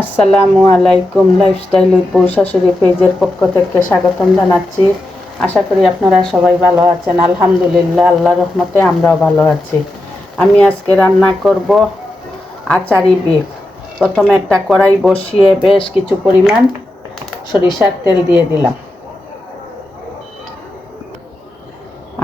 আসসালামু আলাইকুম লাইফস্টাইল বউ শাশুড়ি পেজের পক্ষ থেকে স্বাগতম জানাচ্ছি। আশা করি আপনারা সবাই ভালো আছেন। আলহামদুলিল্লাহ আল্লাহ রহমতে আমরাও ভালো আছি। আমি আজকে রান্না করব আচারি বিফ। প্রথমে একটা কড়াই বসিয়ে বেশ কিছু পরিমাণ সরিষার তেল দিয়ে দিলাম।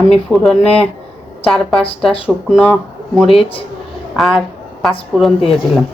আমি ফুরনে চার পাঁচটা শুকনো মরিচ আর পাঁচ ফোড়ন দিয়ে দিলাম।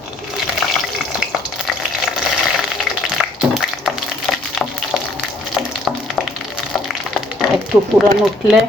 একটু পুরান উঠলে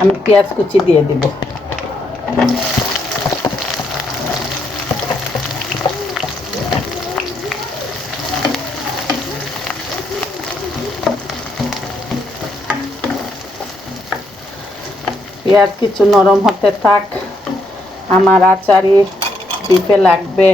আমি পেঁয়াজ কুচি দিয়ে দিব। পেঁয়াজ কিছু নরম হতে থাক। আমার আচারি ডিপে লাগবে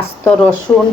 আস্ত রসুন,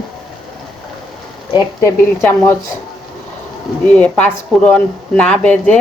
এক টেবিল চামচ দিয়ে পাঁচফোড়ন না বেজে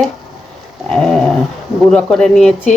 গুঁড়ো করে নিয়েছি।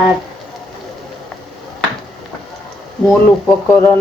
আর মূল উপকরণ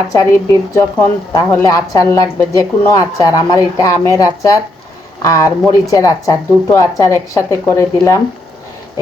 আচারি বিপ যখন, তাহলে আচার লাগবে যে কোনো আচার। আমার এটা আমের আচার আর মরিচের আচার, দুটো আচার একসাথে করে দিলাম।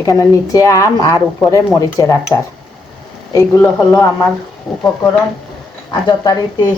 এখানে নিচে আম আর উপরে মরিচের আচার। এইগুলো হলো আমার উপকরণ। আর যথারীতি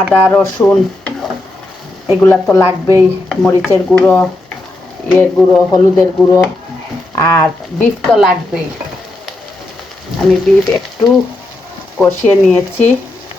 আদা, রসুন এগুলা তো লাগবেই, মরিচের গুঁড়ো, ইয়ের গুঁড়ো, হলুদের গুঁড়ো, আর বিফ তো লাগবেই। আমি বিফ একটু কষিয়ে নিয়েছি,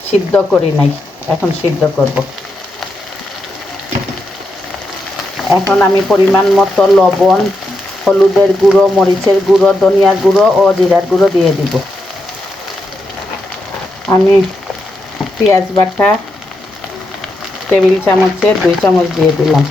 সিদ্ধ করি নাই, এখন সিদ্ধ করব। এখন আমি পরিমাণ মতো লবণ, হলুদের গুঁড়ো, মরিচের গুঁড়ো, ধনিয়ার গুঁড়ো ও জিরার গুঁড়ো দিয়ে দিব। আমি পেঁয়াজ বাটা টেবিল চামচে, দুই চামচ দিয়ে দিলাম।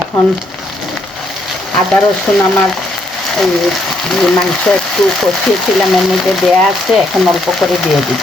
এখন আদা, রসুন, আমার এই মাংস একটু কষিয়েছিলাম, এর মধ্যে দেওয়া আছে, এখন অল্প করে দিয়ে দিব।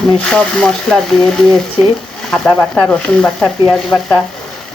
আমি সব মশলা দিয়ে দিয়েছি, আদা বাটা, রসুন বাটা, পেঁয়াজ বাটা,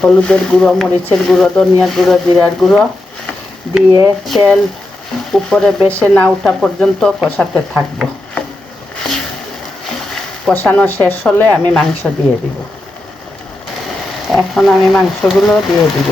হলুদের গুঁড়ো, মরিচের গুঁড়ো, ধনিয়ার গুঁড়ো, জিরার গুঁড়ো দিয়ে তেল উপরে বেশে না ওঠা পর্যন্ত কষাতে থাকব। কষানো শেষ হলে আমি মাংস দিয়ে দিব। এখন আমি মাংসগুলো দিয়ে দিব।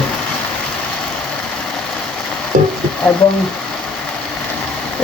এবং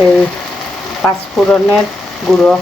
এই পাঁচফোড়নের গুঁড়ো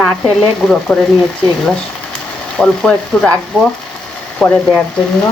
না টেলে গুঁড়ো করে নিয়েছি এগুলো অল্প একটু রাখব পরে দেওয়ার জন্য।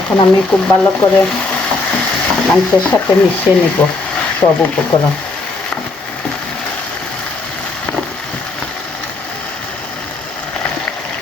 এখন আমি খুব ভালো করে মাংসের সাথে মিশিয়ে নিব সব উপকরণ।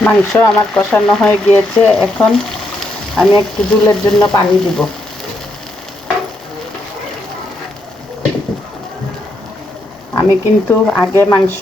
মাংস আমার কষানো হয়ে গিয়েছে। এখন আমি একটু দুলের জন্য পানি দিব। আমি কিন্তু আগে মাংস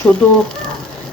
শুধু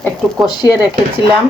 একটু কষিয়ে রেখেছিলাম।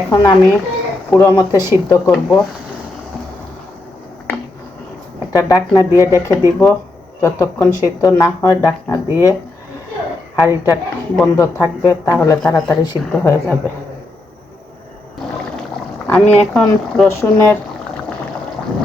এখন আমি পুরো মতে সিদ্ধ করব। একটা ডাকনা দিয়ে রেখে দিব। যতক্ষণ সিদ্ধ না হয় ডাকনা দিয়ে। হাঁড়িটা বন্ধ থাকবে, তাহলে তাড়াতাড়ি সিদ্ধ হয়ে যাবে। আমি এখন রসুনের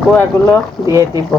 কোয়াগুলো দিয়ে দিব।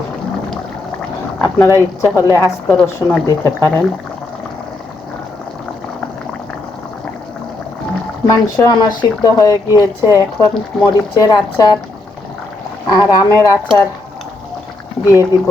আপনারা ইচ্ছা হলে আস্ত রসুনও দিতে পারেন। মাংস আমার সিদ্ধ হয়ে গিয়েছে, এখন মরিচের আচার আর আমের আচার দিয়ে দিব।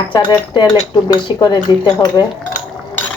আচারের তেল একটু বেশি করে দিতে হবে,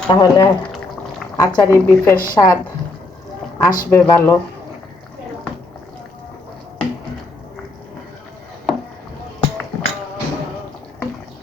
তাহলে আচারি বিফের স্বাদ আসবে ভালো।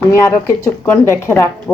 আমি আরও কিছুক্ষণ রেখে রাখব।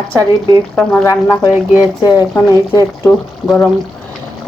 আচারি বিফ আমার রান্না হয়ে গিয়েছে, এখন এই যে একটু গরম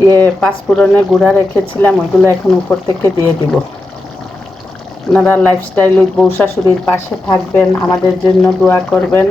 ইয়ে পাঁচফোড়নে গুঁড়া রেখেছিলাম, ওইগুলো এখন উপর থেকে দিয়ে দিব। আপনারা লাইফস্টাইল উইথ বউ শাশুড়ির পাশে থাকবেন, আমাদের জন্য দোয়া করবেন।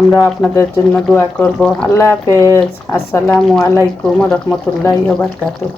আমরাও আপনাদের জন্য দোয়া করব। আল্লাহ হাফেজ। আসসালামু আলাইকুম রহমতুল্লাহ বারকাতুহ।